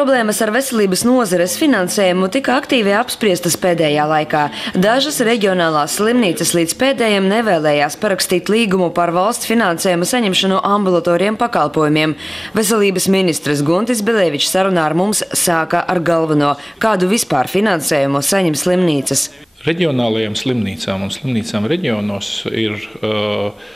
Problēmas ar veselības nozares finansējumu tika aktīvi apspriestas pēdējā laikā. Dažas reģionālās slimnīcas līdz pēdējiem nevēlējās parakstīt līgumu par valsts finansējumu saņemšanu ambulatoriem pakalpojumiem. Veselības ministrs Guntis Bilevičs sarunā ar mums sāka ar galveno, kādu vispār finansējumu saņem slimnīcas. Reģionālajām slimnīcām un slimnīcām reģionos ir uh,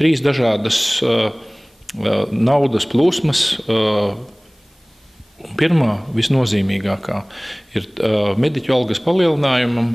trīs dažādas uh, uh naudas plūsmas. Uh, Pirmā, visnozīmīgākā, ir mediķu algas palielinājumam.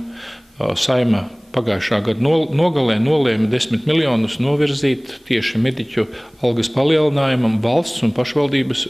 Saima pagājušā gada nogalē nolēma 10 miljonus novirzīt tieši mediķu algas palielinājumam valsts un pašvaldības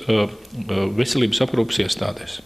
veselības aprūpas iestādēs.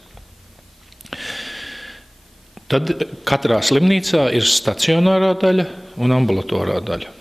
Tad katrā slimnīcā ir stacionārā daļa un ambulatorā daļa.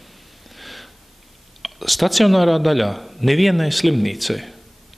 Stacionārā daļā nevienai slimnīcai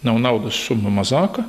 nav naudas summa mazāka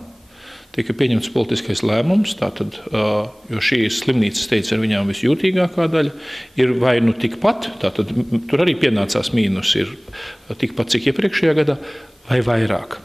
tika pieņemts politiskais lēmums, tātad, jo šīs slimnīcas teica, ir viņām visjūtīgākā daļa, ir vai nu tikpat, tātad tur arī pienācās mīnus, ir tikpat cik iepriekšējā gadā, vai vairāk.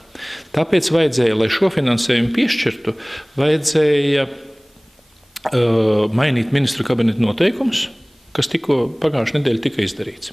Tāpēc vajadzēja, lai šo finansējumu piešķirtu, vajadzēja uh, mainīt ministru kabineta noteikumus, kas tikko pagājušajā nedēļā tika izdarīts.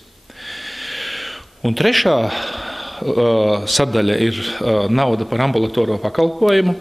Un trešā uh, sadaļa ir uh, nauda par ambulatorā pakalpojumu.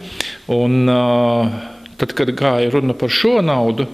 Un, tad, kad gāja runa par šo naudu,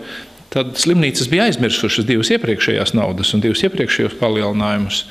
tad slimnīcas bija aizmirsušas divas iepriekšējās naudas un divus iepriekšējos palielinājumus.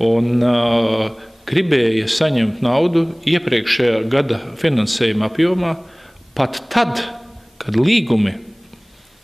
Un, uh, gribēja saņemt naudu iepriekšējā gada finansējuma apjomā, pat tad, kad līgumi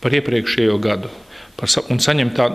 par iepriekšējo gadu par, un saņemtā,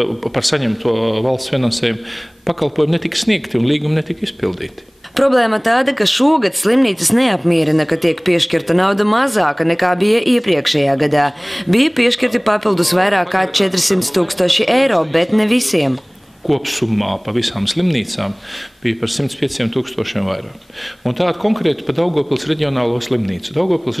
par saņemto valsts finansējumu pakalpojumi netika sniegti un līgumi netika izpildīti. Problēma tāda, ka šogad slimnīcas neapmierina, ka tiek piešķirta nauda mazāka nekā bija iepriekšējā gadā. Bija piešķirti papildus vairāk kā 400 tūkstoši eiro, bet ne visiem kopsummā pa visām slimnīcām bija par 105 tūkstošiem vairāk. Un tāda konkrēti par Daugopils reģionālo slimnīcu. Daugopils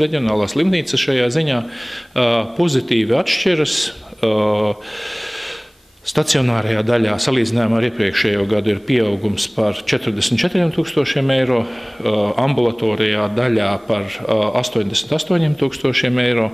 reģionālā slimnīca šajā ziņā uh, pozitīvi atšķiras. Uh, Stacionārajā daļā salīdzinājumā ar iepriekšējo gadu ir pieaugums par 44,000 eiro, ambulatorijā daļā par 88,000 eiro.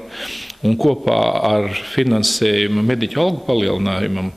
Un kopā ar finansējumu mediķu algu palielinājumam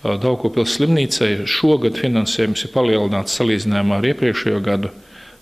Daugopils slimnīcai šogad finansējums ir palielināts salīdzinājumā ar iepriekšējo gadu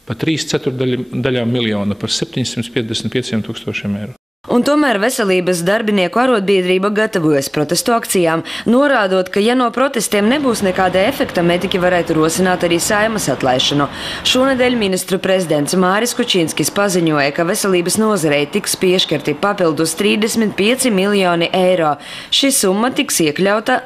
par 3 ceturdaļām miljonu, par 755 tūkstošiem eiro. Un tomēr veselības darbinieku arotbiedrība gatavojas protestu akcijām, norādot, ka, ja no protestiem nebūs nekāda efekta, mediķi varētu rosināt arī saimas atlaišanu. Šonadēļ ministru prezidents Māris Kučinskis paziņoja, ka veselības nozarei tiks piešķirti papildus 35 miljoni eiro. Šī summa tiks iekļauta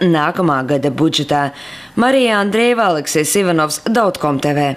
nākamā gada budžetā. Marija Andrejeva, Aleksijas Ivanovs, Dautkom TV.